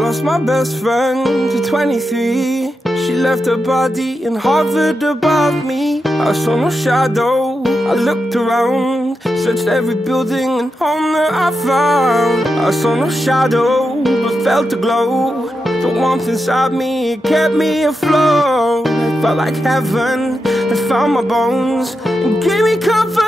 lost my best friend to 23 She left her body and hovered above me. I saw no shadow, I looked around Searched every building and home that I found. I saw no shadow, but felt the glow. The warmth inside me, kept me afloat. It felt like heaven, it found my bones And gave me comfort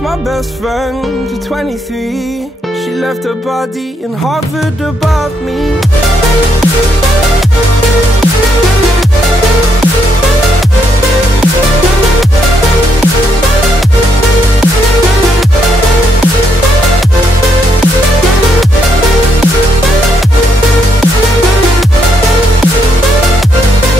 lost my best friend to 23 She left her body and hovered above me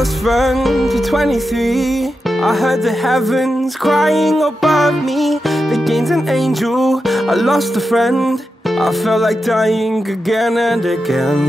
best friend to 23 I heard the heavens crying above me. They gained an angel, I lost a friend. I felt like dying again and again.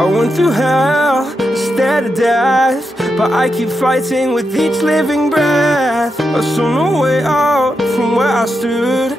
I went through hell, instead of death But I keep fighting with each living breath. I saw no way out from where I stood.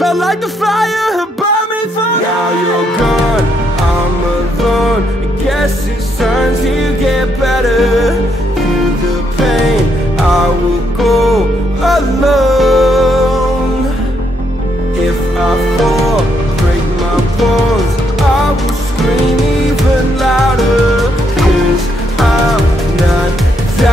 Felt like the fire had burned me for Now you're gone, I'm alone. I guess it's time to get better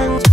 alone